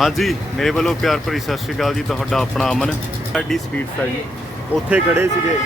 ਹਾਂਜੀ, ਮੇਰੇ ਵੱਲੋਂ ਪਿਆਰ ਭਰੀ ਸਤਿ ਸ਼੍ਰੀ ਅਕਾਲ ਜੀ, ਤੁਹਾਡਾ ਆਪਣਾ ਅਮਨ। ਸਾਡੀ ਸਵੀਟਸ ਆ ਜੀ। ਉੱਥੇ ਖੜੇ ਸੀਗੇ।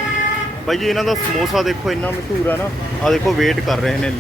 ਬਾਈ ਜੀ, ਇਹਨਾਂ ਦਾ ਸਮੋਸਾ ਦੇਖੋ, ਇੰਨਾ ਮਸ਼ਹੂਰ ਆ ਨਾ। ਆ ਦੇਖੋ ਵੇਟ ਕਰ ਰਹੇ ਨੇ।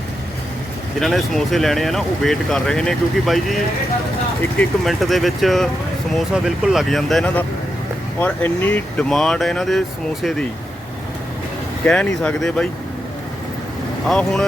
ਜਿਨ੍ਹਾਂ ਨੇ ਸਮੋਸੇ ਲੈਣੇ ਆ ਨਾ, ਉਹ ਵੇਟ ਕਰ ਰਹੇ ਨੇ। ਕਿਉਂਕਿ ਬਾਈ ਜੀ, ਇੱਕ ਇੱਕ ਮਿੰਟ ਦੇ ਵਿੱਚ ਸਮੋਸਾ ਬਿਲਕੁਲ ਲੱਗ ਜਾਂਦਾ ਇਹਨਾਂ ਦਾ। ਔਰ ਇੰਨੀ ਡਿਮਾਂਡ ਹੈ ਇਹਨਾਂ ਦੇ ਸਮੋਸੇ ਦੀ। ਕਹਿ ਨਹੀਂ ਸਕਦੇ ਬਾਈ। ਆ ਹੁਣ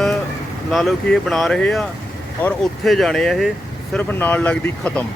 ਲਾ ਲਓ ਕਿ ਇਹ ਬਣਾ ਰਹੇ ਆ, ਔਰ ਉੱਥੇ ਜਾਣੇ ਆ ਇਹ। ਸਿਰਫ ਨਾਲ ਲੱਗਦੀ ਖਤਮ।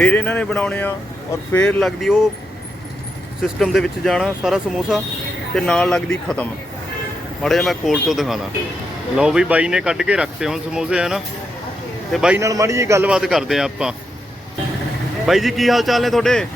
ਫਿਰ ਇਹਨਾਂ ਨੇ ਬਣਾਉਣੇ ਆ ਔਰ ਫਿਰ ਲੱਗਦੀ ਉਹ ਸਿਸਟਮ ਦੇ ਵਿੱਚ ਜਾਣਾ ਸਾਰਾ ਸਮੋਸਾ ਤੇ ਨਾਲ ਲੱਗਦੀ ਖਤਮ। ਮਾੜਾ ਜਿਹਾ ਮੈਂ ਕੋਲ ਤੋਂ ਦਿਖਾਣਾ। ਲਓ ਵੀ ਬਾਈ ਨੇ ਕੱਢ ਕੇ ਰੱਖਤੇ ਹੁਣ ਸਮੋਸੇ ਹੈ ਨਾ ਤੇ ਬਾਈ ਨਾਲ ਮਾੜੀ ਜੀ ਗੱਲਬਾਤ ਕਰਦੇ ਆ ਆਪਾਂ। ਬਾਈ ਜੀ ਕੀ ਹਾਲ ਚਾਲ ਨੇ ਤੁਹਾਡੇ?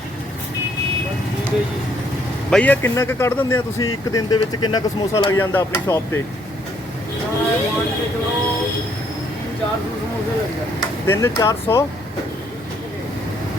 ਬਾਈ ਇਹ ਕਿੰਨਾ ਕੁ ਕੱਢ ਦਿੰਦੇ ਆ ਤੁਸੀਂ ਇੱਕ ਦਿਨ ਦੇ ਵਿੱਚ? ਕਿੰਨਾ ਕੁ ਸਮੋਸਾ ਲੱਗ ਜਾਂਦਾ ਆਪਣੀ ਸ਼ਾਪ ਤੇ? ਤਿੰਨ 400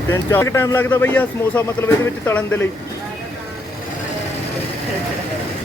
ਤਿੰਨ ਚਾਰ ਟਾਈਮ ਲੱਗਦਾ ਬਈ ਆ ਸਮੋਸਾ ਮਤਲਬ ਇਹਦੇ ਵਿੱਚ ਤਲਣ ਦੇ ਲਈ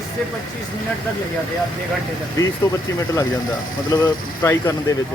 इससे 25 मिनट तक लग जाते हैं आधे घंटे तक 20 ਤੋਂ 25 ਮਿੰਟ ਲੱਗ ਜਾਂਦਾ ਮਤਲਬ ਫਰਾਈ ਕਰਨ ਦੇ ਵਿੱਚ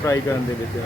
ਫਰਾਈ ਕਰਨ ਦੇ ਵਿੱਚ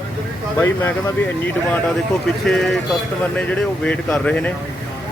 ਬਾਈ ਮੈਂ ਕਹਿੰਦਾ ਵੀ ਇੰਨੀ ਡਿਮਾਂਡ ਆ ਦੇਖੋ ਪਿੱਛੇ ਕਸਟਮਰ ਨੇ ਜਿਹੜੇ ਉਹ ਵੇਟ ਕਰ ਰਹੇ ਨੇ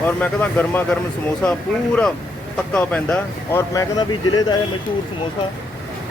ਔਰ ਮੈਂ ਕਹਿੰਦਾ ਗਰਮਾ ਗਰਮ ਸਮੋਸਾ ਪੂਰਾ ਪੱਕਾ ਪੈਂਦਾ ਔਰ ਮੈਂ ਕਹਿੰਦਾ ਵੀ ਜ਼ਿਲ੍ਹੇ ਦਾ ਇਹ ਮਸ਼ਹੂਰ ਸਮੋਸਾ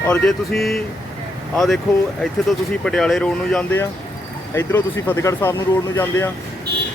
ਔਰ ਜੇ ਤੁਸੀਂ ਆ ਦੇਖੋ ਇੱਥੇ ਤੋਂ ਤੁਸੀਂ ਪਟਿਆਲੇ ਰੋਡ ਨੂੰ ਜਾਂਦੇ ਆ ਇਧਰੋਂ ਤੁਸੀਂ ਫਤਿਹਗੜ੍ਹ ਸਾਹਿਬ ਨੂੰ ਰੋਡ ਨੂੰ ਜਾਂਦੇ ਆ।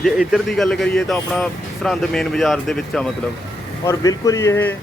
ਜੇ ਇੱਧਰ ਦੀ ਗੱਲ ਕਰੀਏ ਤਾਂ ਆਪਣਾ ਸਰਹੰਦ ਮੇਨ ਬਾਜ਼ਾਰ ਦੇ ਵਿੱਚ ਆ ਮਤਲਬ। ਔਰ ਬਿਲਕੁਲ ਹੀ ਇਹ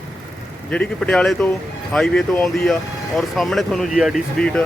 ਜਿਹੜੀ ਕਿ ਪਟਿਆਲੇ ਤੋਂ ਹਾਈਵੇ ਤੋਂ ਆਉਂਦੀ ਆ ਔਰ ਸਾਹਮਣੇ ਤੁਹਾਨੂੰ ਜੀਆਰਡੀ ਸਵੀਟ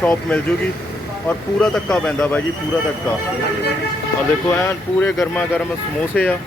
ਸ਼ਾਪ ਮਿਲ ਜੂਗੀ। ਔਰ ਪੂਰਾ ਧੱਕਾ ਪੈਂਦਾ ਬਾਈ ਜੀ, ਪੂਰਾ ਧੱਕਾ। ਔਰ ਦੇਖੋ ਐਨ ਪੂਰੇ ਗਰਮਾ ਗਰਮ ਸਮੋਸੇ ਆ।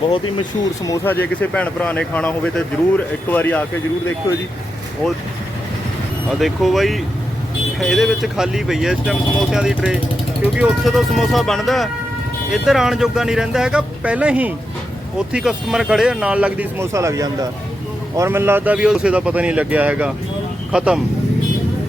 ਬਹੁਤ ਹੀ ਮਸ਼ਹੂਰ ਸਮੋਸਾ, ਜੇ ਕਿਸੇ ਭੈਣ ਭਰਾ ਨੇ ਖਾਣਾ ਹੋਵੇ ਤਾਂ ਜਰੂਰ ਇੱਕ ਵਾਰੀ ਆ ਕੇ ਜਰੂਰ ਦੇਖਿਓ ਜੀ। ਉਹ ਆ ਦੇਖੋ ਬਾਈ ਇਹਦੇ ਵਿੱਚ ਖਾਲੀ ਪਈ ਹੈ ਇਸ ਟਾਈਮ ਸਮੋਸਿਆਂ ਦੀ ਟਰੇ ਕਿਉਂਕਿ ਉੱਥੇ ਤੋਂ ਸਮੋਸਾ ਬਣਦਾ ਇੱਧਰ ਆਣ ਜੋਗਾ ਨਹੀਂ ਰਹਿੰਦਾ ਹੈਗਾ ਪਹਿਲਾਂ ਹੀ ਉੱਥੇ ਹੀ ਕਸਟਮਰ ਖੜੇ ਆ, ਨਾਲ ਲੱਗਦੀ ਸਮੋਸਾ ਲੱਗ ਜਾਂਦਾ। ਔਰ ਮੈਨੂੰ ਲੱਗਦਾ ਵੀ ਉਸੇ ਦਾ ਪਤਾ ਨਹੀਂ ਲੱਗਿਆ ਹੈਗਾ। ਖਤਮ।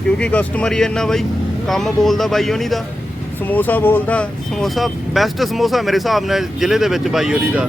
ਕਿਉਂਕਿ ਕਸਟਮਰ ਹੀ ਇੰਨਾ ਬਾਈ ਕੰਮ ਬੋਲਦਾ ਬਾਈ ਹੋਣੀ ਦਾ ਸਮੋਸਾ ਬੋਲਦਾ ਸਮੋਸਾ ਬੈਸਟ ਸਮੋਸਾ ਮੇਰੇ ਹਿਸਾਬ ਨਾਲ ਜ਼ਿਲ੍ਹੇ ਦੇ ਵਿੱਚ ਬਾਈ ਹੋਣੀ ਦਾ।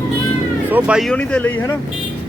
ਸੋ ਬਾਈ ਹੋਣੀ ਦੇ ਲਈ ਹੈ ਨਾ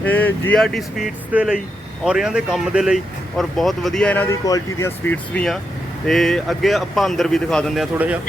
ਇਹ ਜੀਆਰਡੀ ਸਪੀਡਸ ਦੇ ਲਈ ਔਰ ਇਹਨਾਂ ਦੇ ਕੰਮ ਦੇ ਲਈ ਔਰ ਬਹੁਤ ਵਧੀਆ ਇਹਨਾਂ ਦੀ ਕੁਆਲਿਟੀ ਦੀਆਂ ਸਵੀਟਸ ਵੀ ਆ। ਤੇ ਅੱਗੇ ਆਪਾਂ ਅੰਦਰ ਵੀ ਦਿਖਾ ਦਿੰਦੇ ਆ ਥੋੜਾ ਜਿਹਾ।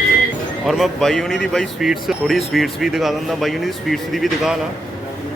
ਔਰ ਮੈਂ ਬਾਈ ਹੋਣੀ ਦੀ ਬਾਈ ਸਵੀਟਸ ਥੋੜੀ ਸਵੀਟਸ ਵੀ ਦਿਖਾ ਦਿੰਦਾ, ਬਾਈ ਹੋਣੀ ਦੀ ਸਵੀਟਸ ਦੀ ਵੀ ਦੁਕਾਨ ਆ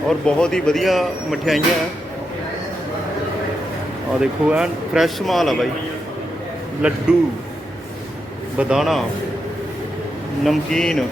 ਔਰ ਬਹੁਤ ਹੀ ਵਧੀਆ ਮਠਿਆਈਆਂ ਆ। ਆ ਦੇਖੋ, ਐਨ ਫਰੈਸ਼ ਮਾਲ ਆ ਬਾਈ। ਲੱਡੂ, ਬਦਾਨਾ, ਨਮਕੀਨ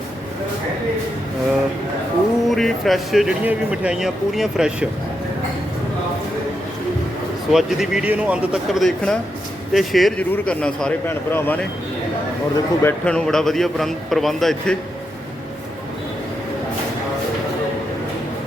ਪੂਰੀ ਫਰੈਸ਼ ਜਿਹੜੀਆਂ ਵੀ ਮਠਿਆਈਆਂ, ਪੂਰੀਆਂ ਫਰੈਸ਼ ਸੋ ਅੱਜ ਦੀ ਵੀਡੀਓ ਨੂੰ ਅੰਤ ਤੱਕ ਦੇਖਣਾ ਤੇ ਸ਼ੇਅਰ ਜ਼ਰੂਰ ਕਰਨਾ ਸਾਰੇ ਭੈਣ ਭਰਾਵਾਂ ਨੇ। ਔਰ ਦੇਖੋ ਬੈਠਣ ਨੂੰ ਬੜਾ ਵਧੀਆ ਪ੍ਰਬੰਧ- ਪ੍ਰਬੰਧ ਆ ਇੱਥੇ।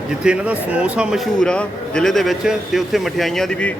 ਜਿੱਥੇ ਇਹਨਾਂ ਦਾ ਸਮੋਸਾ ਮਸ਼ਹੂਰ ਆ ਜ਼ਿਲ੍ਹੇ ਦੇ ਵਿੱਚ ਤੇ ਉੱਥੇ ਮਠਿਆਈਆਂ ਦੀ ਵੀ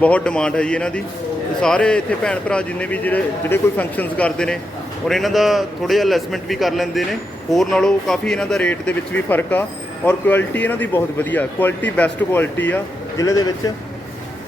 ਬਹੁਤ ਡਿਮਾਂਡ ਹੈ ਜੀ ਇਹਨਾਂ ਦੀ। ਤੇ ਸਾਰੇ ਇੱਥੇ ਭੈਣ ਭਰਾ ਜਿੰਨੇ ਵੀ ਜਿਹੜੇ ਜਿਹੜੇ ਕੋਈ ਫੰਕਸ਼ਨਸ ਕਰਦੇ ਨੇ ਔਰ ਇਹਨਾਂ ਦਾ ਥੋੜਾ ਜਿਹਾ ਲੈਸਮੈਂਟ ਵੀ ਕਰ ਲੈਂਦੇ ਨੇ, ਹੋਰ ਨਾਲੋਂ ਕਾਫੀ ਇਹਨਾਂ ਦਾ ਰੇਟ ਦੇ ਵਿੱਚ ਵੀ ਫ਼ਰਕ ਆ ਔਰ ਕੁਆਲਿਟੀ ਇਹਨਾਂ ਦੀ ਬਹੁਤ ਵਧੀਆ ਕੁਆਲਿਟੀ ਬੈਸਟ ਕੁਆਲਿਟੀ ਆ ਜ਼ਿਲ੍ਹੇ ਦੇ ਵਿੱਚ।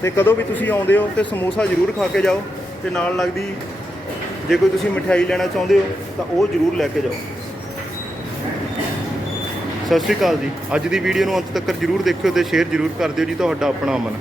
ਤੇ ਕਦੋਂ ਵੀ ਤੁਸੀਂ ਆਉਂਦੇ ਹੋ ਤੇ ਸਮੋਸਾ ਜ਼ਰੂਰ ਖਾ ਕੇ ਜਾਓ ਤੇ ਨਾਲ ਲੱਗਦੀ, ਜੇ ਕੋਈ ਤੁਸੀਂ ਮਠਿਆਈ ਲੈਣਾ ਚਾਹੁੰਦੇ ਹੋ, ਤਾਂ ਉਹ ਜ਼ਰੂਰ ਲੈ ਕੇ ਜਾਓ। ਸਤਿ ਸ਼੍ਰੀ ਅਕਾਲ ਜੀ। ਅੱਜ ਦੀ ਵੀਡੀਓ ਨੂੰ ਅੰਤ ਤੱਕ ਜਰੂਰ ਦੇਖਿਓ ਤੇ ਸ਼ੇਅਰ ਜਰੂਰ ਕਰ ਦਿਓ ਜੀ, ਤੁਹਾਡਾ ਆਪਣਾ ਅਮਨ।